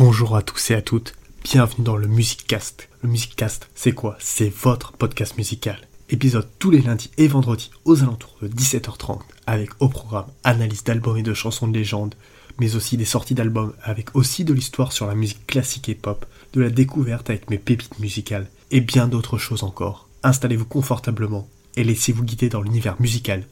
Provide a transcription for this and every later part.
Bonjour à tous et à toutes, bienvenue dans le Musiccast. Le Musiccast, c'est quoi? C'est votre podcast musical. Épisode tous les lundis et vendredis aux alentours de 17h30 avec au programme analyse d'albums et de chansons de légende, mais aussi des sorties d'albums avec aussi de l'histoire sur la musique classique et pop, de la découverte avec mes pépites musicales et bien d'autres choses encore. Installez-vous confortablement et laissez-vous guider dans l'univers musical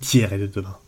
d'hier et de demain.